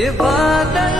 ये बादल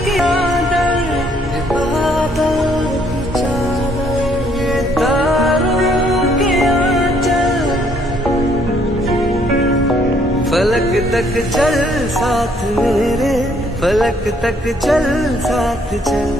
की चादर, ये बादल की चादर, ये तारों के आंचल। फलक तक चल, साथ मेरे, फलक तक चल, साथ चल।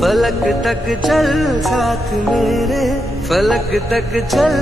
फलक तक चल, साथ मेरे, फलक तक चल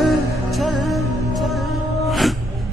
चल चल।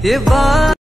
ये बात